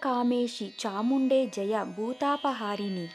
ಕಾಮೇಶಿ ಚಾಮುಂಡೆ ಜಯ ಭೂತಾಪಹಾರಿಣಿ.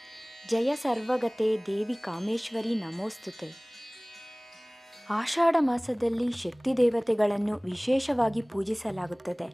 ಜಯ ಸರ್ವಗತೆ ದೇವಿ ಕಾಮೇಶ್ವರಿ ನಮೋಸ್ತುತೆ. ಆಷಾಢ ಮಾಸದಲ್ಲಿ ಶಕ್ತಿ ದೇವತೆಗಳನ್ನು ವಿಶೇಷವಾಗಿ ಪೂಜಿಸಲಾಗುತ್ತದೆ.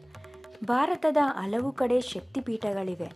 ಭಾರತದ ಹಲವು ಕಡೆ ಶಕ್ತಿಪೀಠಗಳಿವೆ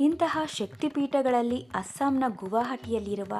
ಇಂತಹ ಶಕ್ತಿಪೀಠಗಳಲ್ಲಿ ಅಸ್ಸಾಂನ ಗುವಾಹಟಿಯಲ್ಲಿರುವ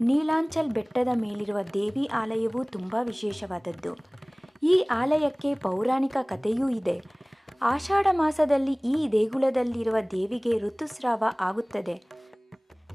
ನೀಲಾಂಚಲ್ ಬೆಟ್ಟದ ಮೇಲಿರುವ ದೇವಿ ಆಲಯವು ತುಂಬ ವಿಶೇಷವಾದದ್ದು. ಈ ಆಲಯಕ್ಕೆ ಪೌರಾಣಿಕ ಕಥೆಯೂ ಇದೆ. ಆಷಾಢ ಮಾಸದಲ್ಲಿ ಈ ದೇಗುಲದಲ್ಲಿರುವ ದೇವಿಗೆ ಋತುಸ್ರಾವ ಆಗುತ್ತದೆ.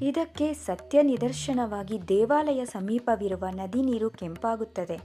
ಇದಕ್ಕೆ ಸತ್ಯ ನಿದರ್ಶನವಾಗಿ ದೇವಾಲಯ ಸಮೀಪವಿರುವ ನದಿ ನೀರು ಕೆಂಪಾಗುತ್ತದೆ.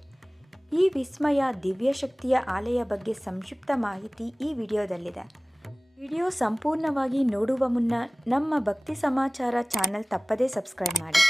ಈ ವಿಸ್ಮಯ ದಿವ್ಯಶಕ್ತಿಯ ಆಲಯ ಬಗ್ಗೆ ಸಂಕ್ಷಿಪ್ತ ಮಾಹಿತಿ ಈ ವಿಡಿಯೋದಲ್ಲಿದೆ. ವಿಡಿಯೋ ಸಂಪೂರ್ಣವಾಗಿ ನೋಡುವ ಮುನ್ನ ನಮ್ಮ ಭಕ್ತಿ ಸಮಾಚಾರ ಚಾನಲ್ ತಪ್ಪದೇ ಸಬ್ಸ್ಕ್ರೈಬ್ ಮಾಡಿ.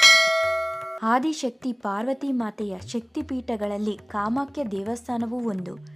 ಆದಿಶಕ್ತಿ ಪಾರ್ವತಿ ಮಾತೆಯ ಶಕ್ತಿಪೀಠಗಳಲ್ಲಿ ಕಾಮಾಖ್ಯ ದೇವಸ್ಥಾನವೂ ಒಂದು.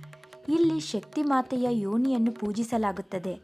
ಇಲ್ಲಿ ಶಕ್ತಿ ಮಾತೆಯ ಯೋನಿಯನ್ನು ಪೂಜಿಸಲಾಗುತ್ತದೆ.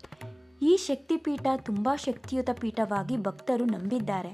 ಈ ಶಕ್ತಿಪೀಠ ತುಂಬ ಶಕ್ತಿಯುತ ಪೀಠವಾಗಿ ಭಕ್ತರು ನಂಬಿದ್ದಾರೆ.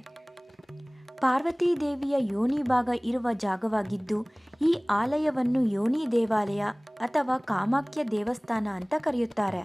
ಪಾರ್ವತಿ ದೇವಿಯ ಯೋನಿ ಭಾಗ ಇರುವ ಜಾಗವಾಗಿದ್ದು, ಈ ಆಲಯವನ್ನು ಯೋನಿ ದೇವಾಲಯ ಅಥವಾ ಕಾಮಾಖ್ಯ ದೇವಸ್ಥಾನ ಅಂತ ಕರೆಯುತ್ತಾರೆ.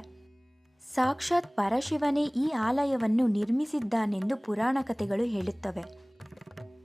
ಸಾಕ್ಷಾತ್ ಪರಶಿವನೇ ಈ ಆಲಯವನ್ನು ನಿರ್ಮಿಸಿದ್ದಾನೆಂದು ಪುರಾಣ ಕಥೆಗಳು ಹೇಳುತ್ತವೆ.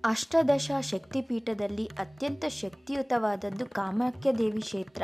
ಅಷ್ಟದಶ ಶಕ್ತಿಪೀಠದಲ್ಲಿ ಅತ್ಯಂತ ಶಕ್ತಿಯುತವಾದದ್ದು ಕಾಮಾಖ್ಯ ದೇವಿ ಕ್ಷೇತ್ರ.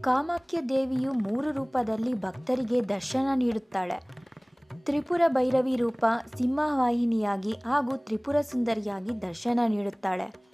ಕಾಮಾಖ್ಯ ದೇವಿಯು ಮೂರು ರೂಪದಲ್ಲಿ ಭಕ್ತರಿಗೆ ದರ್ಶನ ನೀಡುತ್ತಾಳೆ. ತ್ರಿಪುರ ಭೈರವಿ ರೂಪ ಸಿಂಹವಾಹಿನಿಯಾಗಿ ಹಾಗೂ ತ್ರಿಪುರ ಸುಂದರಿಯಾಗಿ ದರ್ಶನ ನೀಡುತ್ತಾಳೆ.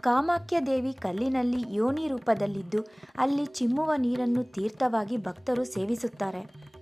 ಕಾಮಾಖ್ಯ ದೇವಿ ಕಲ್ಲಿನಲ್ಲಿ ಯೋನಿ ರೂಪದಲ್ಲಿದ್ದು, ಅಲ್ಲಿ ಚಿಮ್ಮುವ ನೀರನ್ನು ತೀರ್ಥವಾಗಿ ಭಕ್ತರು ಸೇವಿಸುತ್ತಾರೆ.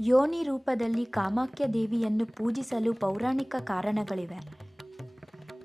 ಯೋನಿ ರೂಪದಲ್ಲಿ ಕಾಮಾಖ್ಯ ದೇವಿಯನ್ನು ಪೂಜಿಸಲು ಪೌರಾಣಿಕ ಕಾರಣಗಳಿವೆ.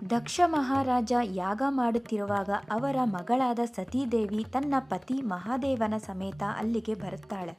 ದಕ್ಷ ಮಹಾರಾಜ ಯಾಗ ಮಾಡುತ್ತಿರುವಾಗ ಅವರ ಮಗಳಾದ ಸತೀದೇವಿ ತನ್ನ ಪತಿ ಮಹಾದೇವನ ಸಮೇತ ಅಲ್ಲಿಗೆ ಬರುತ್ತಾಳೆ.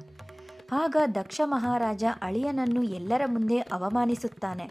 ಆಗ ದಕ್ಷ ಮಹಾರಾಜ ಅಳಿಯನನ್ನು ಎಲ್ಲರ ಮುಂದೆ ಅವಮಾನಿಸುತ್ತಾನೆ.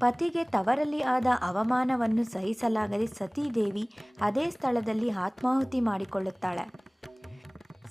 ಪತಿಗೆ ತವರಲ್ಲಿ ಆದ ಅವಮಾನವನ್ನು ಸಹಿಸಲಾಗದೆ ಸತೀದೇವಿ ಅದೇ ಸ್ಥಳದಲ್ಲಿ ಆತ್ಮಾಹುತಿ ಮಾಡಿಕೊಳ್ಳುತ್ತಾಳೆ.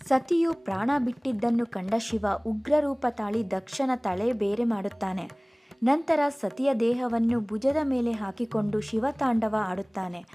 ಸತಿಯು ಪ್ರಾಣ ಬಿಟ್ಟಿದ್ದನ್ನು ಕಂಡ ಶಿವ ಉಗ್ರರೂಪ ತಾಳಿ ದಕ್ಷನ ತಲೆ ಬೇರೆ ಮಾಡುತ್ತಾನೆ. ನಂತರ ಸತಿಯ ದೇಹವನ್ನು ಭುಜದ ಮೇಲೆ ಹಾಕಿಕೊಂಡು ಶಿವತಾಂಡವ ಆಡುತ್ತಾನೆ.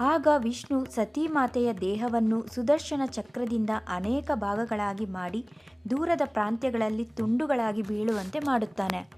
ಆಗ ವಿಷ್ಣು ಸತೀ ಮಾತೆಯ ದೇಹವನ್ನು ಸುದರ್ಶನ ಚಕ್ರದಿಂದ ಅನೇಕ ಭಾಗಗಳಾಗಿ ಮಾಡಿ ದೂರದ ಪ್ರಾಂತ್ಯಗಳಲ್ಲಿ ತುಂಡುಗಳಾಗಿ ಬೀಳುವಂತೆ ಮಾಡುತ್ತಾನೆ.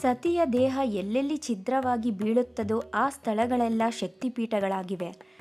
ಸತಿಯ ದೇಹ ಎಲ್ಲೆಲ್ಲಿ ಛಿದ್ರವಾಗಿ ಬೀಳುತ್ತದೋ ಆ ಸ್ಥಳಗಳೆಲ್ಲ ಶಕ್ತಿಪೀಠಗಳಾಗಿವೆ.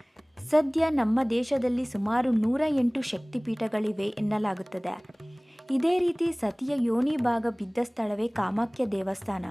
ಸದ್ಯ ನಮ್ಮ ದೇಶದಲ್ಲಿ ಸುಮಾರು ನೂರ ಎಂಟು ಶಕ್ತಿಪೀಠಗಳಿವೆ ಎನ್ನಲಾಗುತ್ತದೆ. ಇದೇ ರೀತಿ ಸತಿಯ ಯೋನಿ ಭಾಗ ಬಿದ್ದ ಸ್ಥಳವೇ ಕಾಮಾಖ್ಯ ದೇವಸ್ಥಾನ.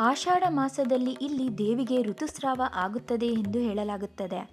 ಆಷಾಢ ಮಾಸದಲ್ಲಿ ಇಲ್ಲಿ ದೇವಿಗೆ ಋತುಸ್ರಾವ ಆಗುತ್ತದೆ ಎಂದು ಹೇಳಲಾಗುತ್ತದೆ.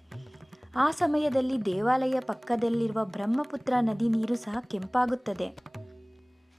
ಆ ಸಮಯದಲ್ಲಿ ದೇವಾಲಯ ಪಕ್ಕದಲ್ಲಿರುವ ಬ್ರಹ್ಮಪುತ್ರ ನದಿ ನೀರು ಸಹ ಕೆಂಪಾಗುತ್ತದೆ.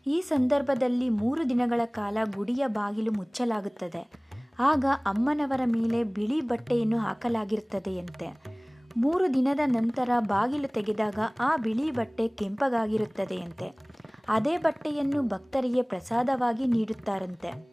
ಈ ಸಂದರ್ಭದಲ್ಲಿ ಮೂರು ದಿನಗಳ ಕಾಲ ಗುಡಿಯ ಬಾಗಿಲು ಮುಚ್ಚಲಾಗುತ್ತದೆ. ಆಗ ಅಮ್ಮನವರ ಮೇಲೆ ಬಿಳಿ ಬಟ್ಟೆಯನ್ನು ಹಾಕಲಾಗಿರುತ್ತದೆಯಂತೆ. ಮೂರು ದಿನದ ನಂತರ ಬಾಗಿಲು ತೆಗೆದಾಗ ಆ ಬಿಳಿ ಬಟ್ಟೆ ಕೆಂಪಗಾಗಿರುತ್ತದೆಯಂತೆ. ಅದೇ ಬಟ್ಟೆಯನ್ನು ಭಕ್ತರಿಗೆ ಪ್ರಸಾದವಾಗಿ ನೀಡುತ್ತಾರಂತೆ.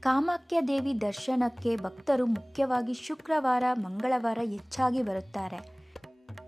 ಕಾಮಾಖ್ಯ ದೇವಿ ದರ್ಶನಕ್ಕೆ ಭಕ್ತರು ಮುಖ್ಯವಾಗಿ ಶುಕ್ರವಾರ, ಮಂಗಳವಾರ ಹೆಚ್ಚಾಗಿ ಬರುತ್ತಾರೆ.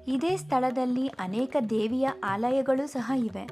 ಇದೇ ಸ್ಥಳದಲ್ಲಿ ಅನೇಕ ದೇವಿಯ ಆಲಯಗಳು ಸಹ ಇವೆ.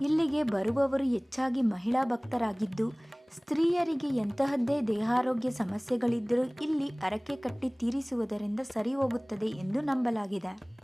ಇಲ್ಲಿಗೆ ಬರುವವರು ಹೆಚ್ಚಾಗಿ ಮಹಿಳಾ ಭಕ್ತರಾಗಿದ್ದು, ಸ್ತ್ರೀಯರಿಗೆ ಎಂತಹದ್ದೇ ದೇಹಾರೋಗ್ಯ ಸಮಸ್ಯೆಗಳಿದ್ದರೂ ಇಲ್ಲಿ ಅರಕೆ ಕಟ್ಟಿ ತೀರಿಸುವುದರಿಂದ ಸರಿ ಹೋಗುತ್ತದೆ ಎಂದು ನಂಬಲಾಗಿದೆ.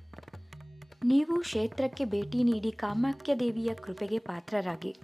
ನೀವು ಕ್ಷೇತ್ರಕ್ಕೆ ಭೇಟಿ ನೀಡಿ ಕಾಮಾಖ್ಯ ದೇವಿಯ ಕೃಪೆಗೆ ಪಾತ್ರರಾಗಿ.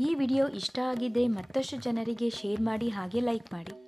ಈ ವಿಡಿಯೋ ಇಷ್ಟ ಆಗಿದೆ ಮತ್ತಷ್ಟು ಜನರಿಗೆ ಶೇರ್ ಮಾಡಿ ಹಾಗೆ ಲೈಕ್ ಮಾಡಿ.